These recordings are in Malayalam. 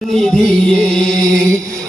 നിധിയേ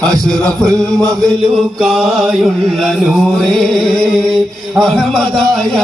അഷ്റഫുൽ മഖ്ലൂക്കായുള്ള നൂറേ. അഹമ്മദായ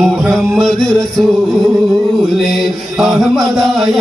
മുഹമ്മദ് റസൂലേ അഹമ്മദായ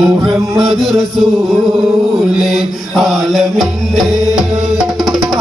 മുഹമ്മദ് റസൂലേ. ആലമിന്റെ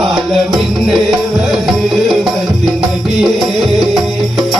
ആലമിന്റെ നബിയേ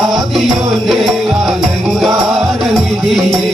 ആദിയോന്റെ ആലങ്കാര നിധിയേ.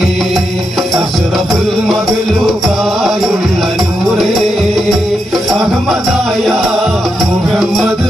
അഷ്റഫുൽ മഖ്ലൂക്കാ അഹമ്മദായ മുഹമ്മദ്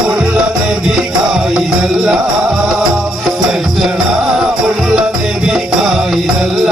പുള്ള നബി കായിതല്ല ലക്ഷണ പുള്ള നബി കായിതല്ല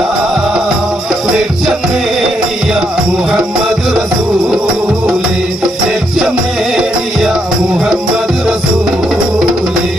ലക്ഷം നേടിയ മുഹമ്മദ് റസൂലെ ലക്ഷം നേടിയ മുഹമ്മദ് റസൂലെ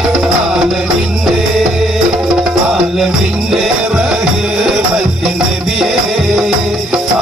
ആലമിന്റെ ആലമിന്റെ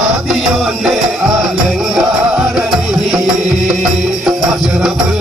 ആദിയോന്റെ ആലങ്കാരനിധിയെ അഷറഫുൽ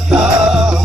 മറയില്ലാത്ത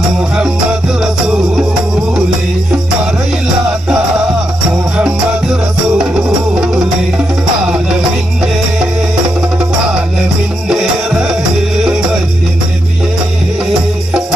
മുഹമ്മദ് റസൂലി. മറയില്ലാത്ത മുഹമ്മദ് റസൂലി. ആലമിന്റെ ആലമിന്റെ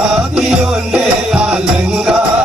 ആദിയോന്റെ അലങ്കാരനിധിയെ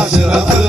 അശ്രഫുൽ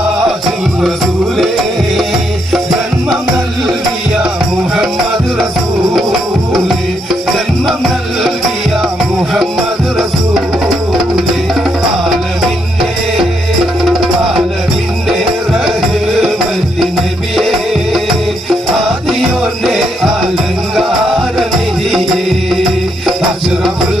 Saçına vurur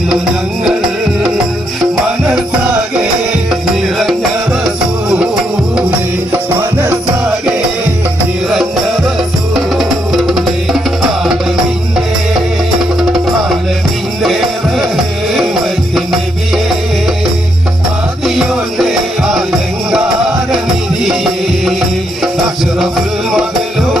Dakshara Fulma Gilu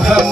Maha.